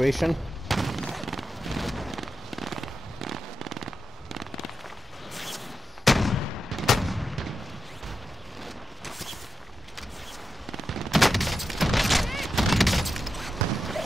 situation.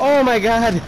Oh my god!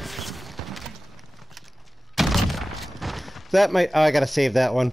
That might. Oh, I gotta save that one.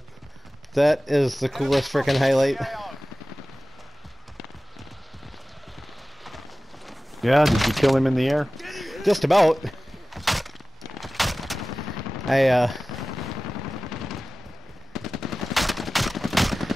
That is the coolest freaking highlight. Yeah, did you kill him in the air? Just about. I, uh...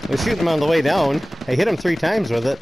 was shooting him on the way down. I hit him three times with it.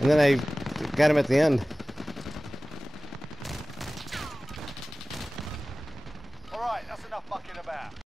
And then I got him at the end. Alright, that's enough fucking about.